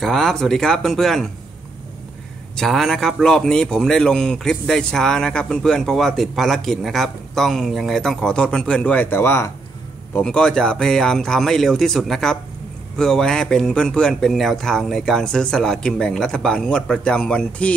ครับสวัสดีครับเพื่อนๆ ช้านะครับรอบนี้ผมได้ลงคลิปได้ช้านะครับเพื่อนๆ เพราะว่าติดภารกิจนะครับ ต้องยังไงต้องขอโทษเพื่อนๆด้วย แต่ว่าผมก็จะพยายามทำให้เร็วที่สุดนะครับ เพื่อไว้ให้เป็นเพื่อนๆ เป็นแนวทางในการซื้อสลากกินแบ่งรัฐบาลงวดประจำวันที่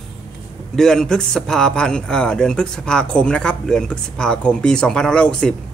16 เดือนพฤษภาพันธ์เดือนพฤษภาคมนะครับเดือนพฤษภาคมปี2560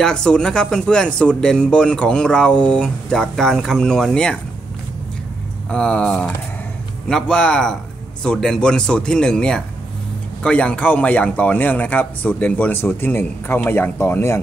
จากสูตรนะครับเพื่อนๆ สูตรเด่นบนของเราจากการคำนวณเนี่ยนับว่าสูตรเด่นบนสูตรที่1เนี่ยก็ยังเข้ามาอย่างต่อเนื่องนะครับ สูตรเด่นบนสูตรที่ 1 เข้ามาอย่างต่อเนื่อง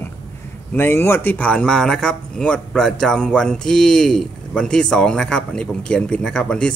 ในงวดที่ผ่านมานะครับ งวดประจำวันที่วันที่2นะครับอันนี้ผมเขียนผิดนะครับวันที่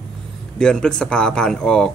2 เดือนพฤษภาพันออก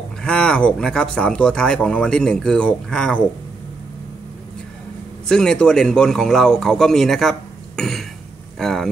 656นะครับ3ตัวท้ายของรางวัลที่ 1 คือ 656 ซึ่งในตัวเด่นบนของเราเขาก็มีนะครับ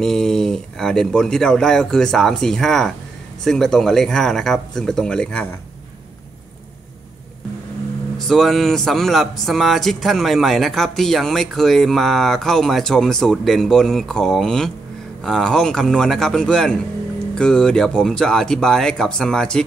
มีเด่นบนที่เราได้ก็คือ 3 4 5 ซึ่งไปตรงกับเลข 5 นะครับ ซึ่งไปตรงกับเลข 5 ส่วนสำหรับสมาชิกท่านใหม่ ๆ นะครับ ที่ยังไม่เคยมาเข้ามาชมสูตรเด่นบนของอห้องคำนวณนะครับเพื่อนๆ คือเดี๋ยวผมจะอธิบายให้กับสมาชิก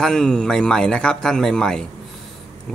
ท่านใหม่ ๆ นะครับ ท่านใหม่ ๆ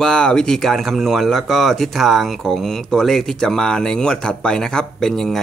ว่าวิธีการคำนวณแล้วก็ทิศทางของตัวเลขที่จะมาในงวดถัดไปนะครับ เป็นยังไง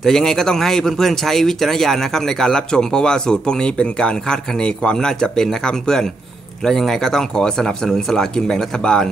แต่ยังไงก็ต้องให้เพื่อนๆใช้วิจารณญาณนะครับ ในการรับชมเพราะว่าสูตรพวกนี้เป็นการคาดคะเนความน่าจะเป็นนะครับเพื่อนๆและยังไงก็ต้องขอสนับสนุนสลากกินแบ่งรัฐบาล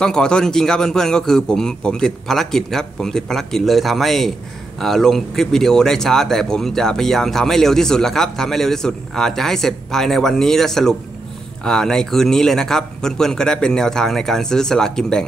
ต้องขอโทษจริงๆครับเพื่อนๆก็คือผมผมติดภารกิจครับผมติดภารกิจเลยทำให้ลงคลิปวิดีโอได้ช้า แต่ผมจะพยายามทำให้เร็วที่สุดละครับทำให้เร็วที่สุด อาจจะให้เสร็จภายในวันนี้และสรุป ในคืนนี้เลยนะครับ เพื่อนๆก็ได้เป็นแนวทางในการซื้อสลากกินแบ่ง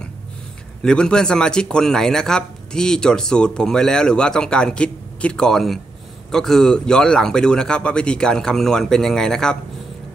หรือเพื่อนๆสมาชิกคนไหนนะครับ ที่จดสูตรผมไว้แล้ว หรือว่าต้องการคิดคิดก่อน ก็คือย้อนหลังไปดูนะครับ ว่าวิธีการคำนวณเป็นยังไงนะครับ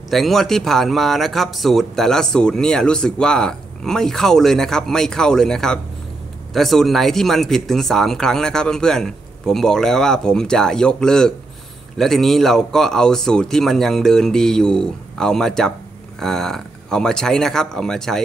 แต่งวดที่ผ่านมานะครับ สูตรแต่ละสูตรเนี่ยรู้สึกว่าไม่เข้าเลยนะครับ ไม่เข้าเลยนะครับ แต่สูตรไหนที่มันผิดถึง 3 ครั้งนะครับ เพื่อนๆผมบอกแล้วว่าผมจะยกเลิก แล้วทีนี้เราก็เอาสูตรที่มันยังเดินดีอยู่ เอามาจับ เอามาใช้นะครับ เอามาใช้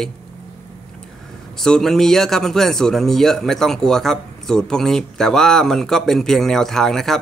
สูตรมันมีเยอะครับเพื่อนๆสูตรมันมีเยอะไม่ต้องกลัวครับ สูตรพวกนี้ แต่ว่ามันก็เป็นเพียงแนวทางนะครับ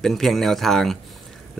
เป็นเพียงแนวทาง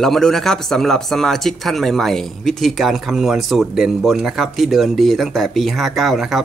เรามาดูนะครับสำหรับสมาชิกท่านใหม่ ๆ วิธีการคำนวณสูตรเด่นบนนะครับ ที่เดินดีตั้งแต่ปี 59 นะครับ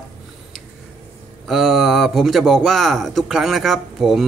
ผมจะบอกว่าทุกครั้งนะครับ ผม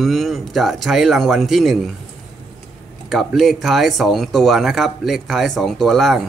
จะใช้รางวัลที่ 1 กับเลขท้าย 2 ตัวนะครับ เลขท้าย 2 ตัวล่าง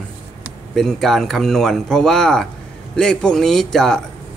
เป็นการคำนวณ เพราะว่าเลขพวกนี้จะ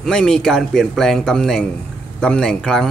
ไม่มีการเปลี่ยนแปลงตำแหน่งตำแหน่งครั้ง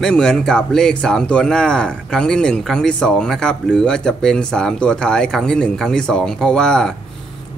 ไม่เหมือนกับเลข 3 ตัวหน้าครั้งที่ 1 ครั้งที่2นะครับหรือว่าจะเป็น 3 ตัวท้ายครั้งที่ 1 ครั้งที่ 2 เพราะว่า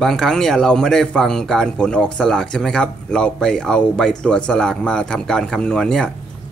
บางครั้งเนี่ยเราไม่ได้ฟังการผลออกสลากใช่ไหมครับ เราไปเอาใบตรวจสลากมาทำการคำนวณเนี่ย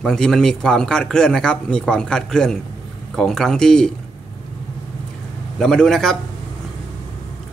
บางทีมันมีความคาดเคลื่อนนะครับ มีความคาดเคลื่อนของครั้งที่ เรามาดูนะครับ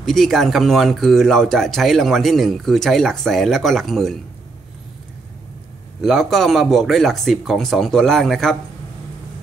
วิธีการคำนวณคือเราจะใช้รางวัลที่ 1 คือใช้หลักแสนแล้วก็หลักหมื่น แล้วก็มาบวกด้วยหลักสิบของ 2 ตัวล่างนะครับ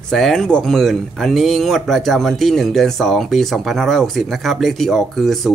แสนบวกหมื่น อันนี้งวดประจำวันที่ 1 เดือน 2 ปี 2560 นะครับ เลขที่ออกคือ 054672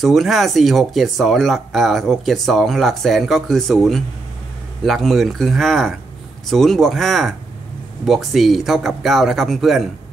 054672หลักอ่า672 หลักแสนก็คือ 0 หลักหมื่นคือ 5 0บวก5บวก4เท่ากับ 9 นะครับเพื่อนๆ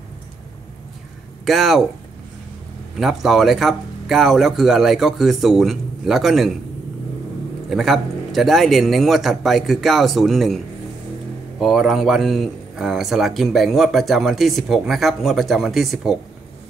9 นับต่อเลยครับ 9 แล้วคืออะไรก็คือ 0 แล้วก็ 1 เห็นไหมครับ จะได้เด่นในงวดถัดไปคือ 901 พอรางวัลสลากกินแบ่งงวดประจำวันที่ 16 นะครับ งวดประจำวันที่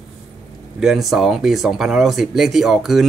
16 เดือน 2 ปี2560เลขที่ออกคือ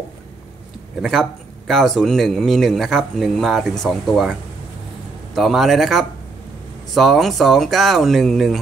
116 เห็นไหมครับ 901 มี 1 นะครับ 1 มาถึง 2 ตัว ต่อมาเลยนะครับ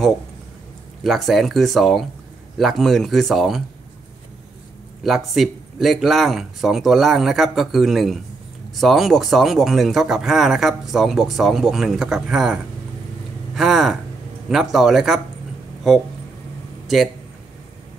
229116 หลักแสนคือ 2 หลักหมื่นคือ 2 หลัก 10 เลขล่าง 2 ตัวล่างนะครับก็คือ 1 2บวก2บวก1เท่ากับ5นะครับ2บวก2บวก1เท่ากับ 5 5 นับต่อเลยครับ 6 7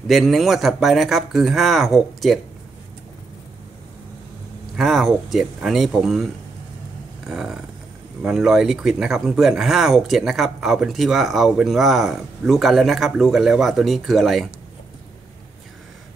เด่นในงวดถัดไปนะครับคือ 5 6 7 5 6 7 อันนี้ผม มันลอยลิควิดนะครับเพื่อนๆห้าหกเจ็ดนะครับ เอาเป็นที่ว่าเอาเป็นว่ารู้กันแล้วนะครับ รู้กันแล้วว่าตัวนี้คืออะไร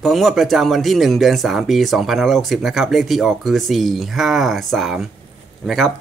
พองวดประจำวันที่ 1 เดือน 3 ปี2560 นะครับ เลขที่ออกคือ 4 5 3 เห็นไหมครับ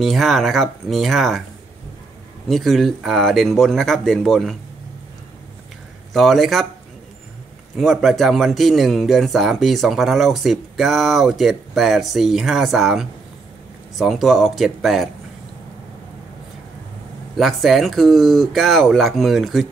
มีห้านะครับ มีห้านี่คืออ่าเด่นบนนะครับ เด่นบน ต่อเลยครับงวดประจำวันที่ 1 เดือน 3 ปี2560 9 7 8 4 5 3 2 ตัวออก 78 หลักแสนคือ 9 หลักหมื่นคือ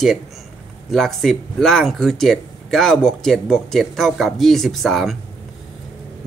7 หลัก 10 ล่างคือ 7 9บวก7บวก7เท่ากับ 23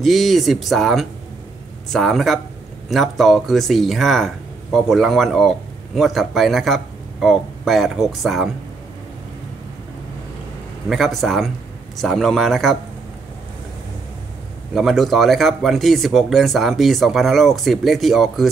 23 3 นะครับ นับต่อคือ 4 5 พอผลรางวัลออก งวดถัดไปนะครับ ออก 8 6 3เห็นไหมครับ 3 3 เรามานะครับ เรามาดูต่อเลยครับ วันที่ 16 เดือน 3 ปี 2560 เลขที่ออกคือ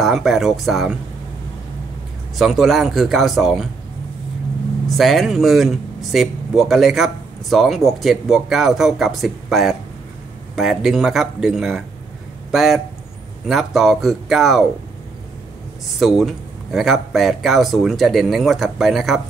273863 2 ตัวล่างคือ 92 แสนหมื่นสิบบวกกันเลยครับ 2 บวก 7 บวก 9 เท่ากับ 18 8 ดึงมาครับ ดึงมา 8 นับต่อคือ 9 0เห็นไหมครับ 8 9 0 จะเด่นในงวดถัดไปนะครับ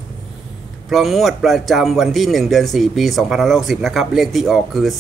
พราะงวดประจำวันที่ 1 เดือน 4 ปี2560นะครับ เลขที่ออกคือ 392785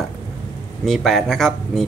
392785 มี 8 นะครับ มี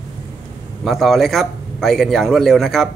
8 มาต่อเลยครับ ไปกันอย่างรวดเร็วนะครับ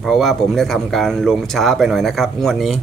เพราะว่าผมได้ทำการลงช้าไปหน่อยนะครับ งวดนี้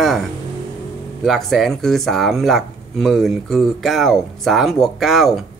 392785 หลักแสนคือ 3 หลักหมื่นคือ 9 3บวก9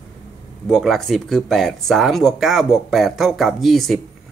บวกหลัก 10 คือ 8 3บวก9บวก8 เท่ากับ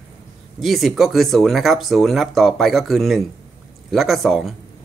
20 20 ก็คือ 0 นะครับ 0 นับต่อไปก็คือ 1 แล้วก็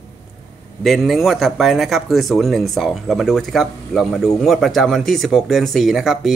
2 เด่นในงวดถัดไปนะครับคือ 012 เรามาดูสิครับ เรามาดูงวดประจำวันที่ 16 เดือน 4 นะครับ ปี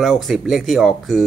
2560 เลขที่ออกคือ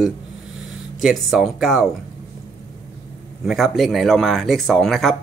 729เห็นไหมครับ เลขไหนเรามาเลข 2 นะครับ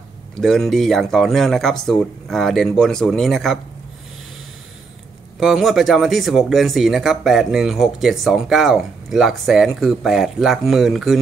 เดินดีอย่างต่อเนื่องนะครับ สูตรเด่นบนสูตรนี้นะครับ พองวดประจำวันที่ 16 เดือน 4 นะครับ 816729 หลักแสนคือ 8 หลักหมื่นคือ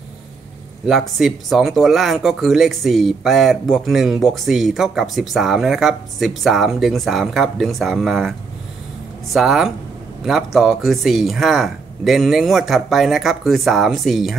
1 หลัก 10 2 ตัวล่างก็คือเลข 4 8 บวก 1 บวก 4 เท่ากับ 13 นะครับ 13 ดึง 3 ครับ ดึง 3 มา 3 นับต่อคือ 4 5 เด่นในงวดถัดไปนะครับคือ 3 4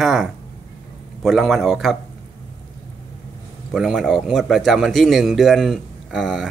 5 ผลรางวัลออกครับ ผลรางวัลออกงวดประจำวันที่ 1 เดือนอ่า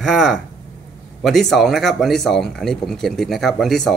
5 วันที่2นะครับ วันที่2อันนี้ผมเขียนผิดนะครับ วันที่2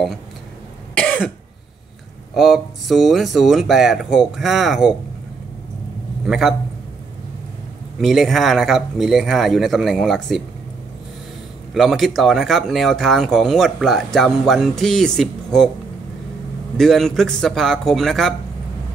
ออก008656เห็นไหมครับ มีเลข5นะครับ มีเลข5อยู่ในตำแหน่งของหลัก10เรามาคิดต่อนะครับ แนวทางของงวดประจำวันที่ 16 เดือนพฤษภาคมนะครับ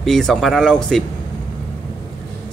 ปี 2560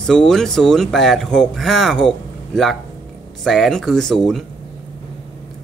008656 หลักแสนคือ 0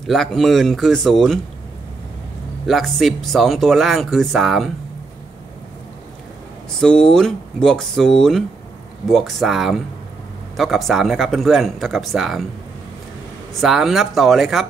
หลักหมื่นคือ 0 หลัก 10 2 ตัวล่างคือ 3 0 บวก 0 บวก 3 เท่ากับ 3 นะครับเพื่อนๆ เท่ากับ 3 3 นับต่อเลยครับ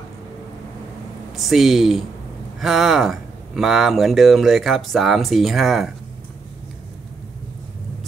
4 5 มาเหมือนเดิมเลยครับ 3 4 5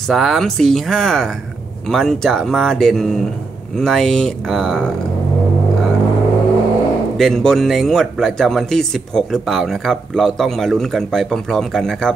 3 4 5 มันจะมาเด่นในอ่าอ่า เด่นบนในงวดประจำวันที่ 16 หรือเปล่านะครับ เราต้องมาลุ้นกันไปพร้อม ๆ กันนะครับ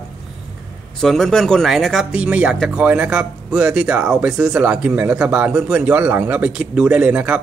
ส่วนเพื่อนๆคนไหนนะครับที่ไม่อยากจะคอยนะครับ เพื่อที่จะเอาไปซื้อสลากกินแบ่งรัฐบาลเพื่อนๆย้อนหลังแล้วไปคิดดูได้เลยนะครับ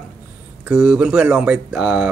คือเพื่อนๆลองไป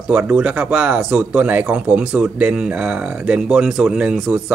ตรวจดูนะครับว่าสูตรตัวไหนของผมสูตรเด่นเด่นบนสูตร 1 สูตร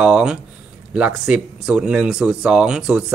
2 หลัก 10 สูตร 1 สูตร 2 สูตร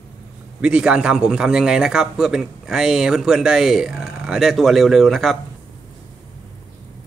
3 วิธีการทำผมทำยังไงนะครับ เพื่อเป็นให้เพื่อนๆได้ได้ตัวเร็วๆนะครับ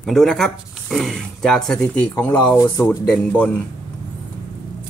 มาดูนะครับ จากสถิติของเราสูตรเด่นบน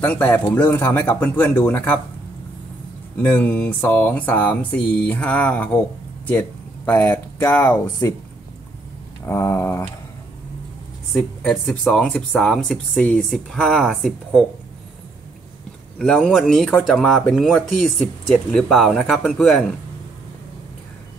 ตั้งแต่ผมเริ่มทำให้กับเพื่อนๆดูนะครับ 1 2 3 4 5 6 7 8 9 10อ่า11 12 13 14 15 16 แล้วงวดนี้เขาจะมาเป็นงวดที่ 17 หรือเปล่านะครับเพื่อนๆ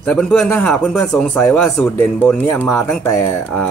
แต่เพื่อนๆ ถ้าหากเพื่อนๆ สงสัยว่าสูตรเด่นบนเนี่ยมาตั้งแต่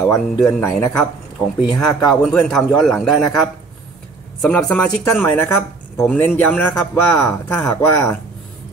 วันเดือนไหนนะครับ ของปี 59 เพื่อนๆทำย้อนหลังได้นะครับสำหรับสมาชิกท่านใหม่นะครับ ผมเน้นย้ำนะครับว่าถ้าหากว่า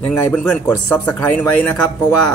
ยังไงเพื่อนๆ กด Subscribe ไว้นะครับ เพราะว่า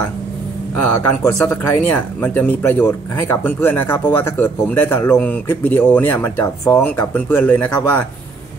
การกด Subscribe เนี่ยมันจะมีประโยชน์ให้กับเพื่อนๆ นะครับ เพราะว่าถ้าเกิดผมได้ลงคลิปวิดีโอเนี่ยมันจะฟ้องกับเพื่อนๆ เลยนะครับว่า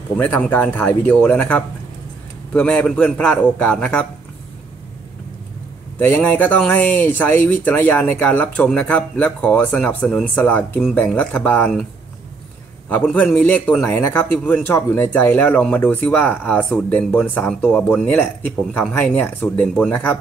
ผมได้ทำการถ่ายวิดีโอแล้วนะครับ เพื่อไม่ให้เพื่อนๆ พลาดโอกาสนะครับ แต่ยังไงก็ต้องให้ใช้วิจารณญาณในการรับชมนะครับ และขอสนับสนุนสลากกินแบ่งรัฐบาลอ่าเพื่อนๆมีเลขตัวไหนนะครับ ที่เพื่อนๆชอบอยู่ในใจแล้วลองมาดูซิว่าอ่าสูตรเด่นบน 3 ตัวบนนี้แหละ ที่ผมทำให้เนี่ยสูตรเด่นบนนะครับ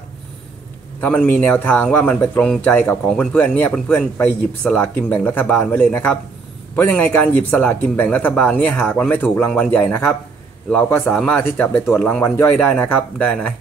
ถ้ามันมีแนวทางว่ามันไปตรงใจกับของเพื่อนๆเนี่ยเพื่อนๆไปหยิบสลากกินแบ่งรัฐบาลไว้เลยนะครับ เพราะยังไงการหยิบสลากกินแบ่งรัฐบาลนี่หากมันไม่ถูกรางวัลใหญ่นะครับ เราก็สามารถที่จะไปตรวจรางวัลย่อยได้นะครับได้นะ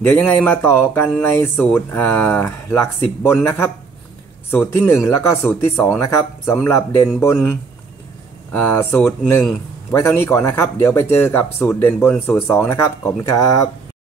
เดี๋ยวยังไงมาต่อกันในสูตรหลักสิบบนนะครับ สูตรที่ 1 แล้วก็สูตรที่ 2 นะครับสำหรับเด่นบนสูตร 1 ไว้เท่านี้ก่อนนะครับ เดี๋ยวไปเจอกับสูตรเด่นบนสูตร 2 นะครับ ขอบคุณครับ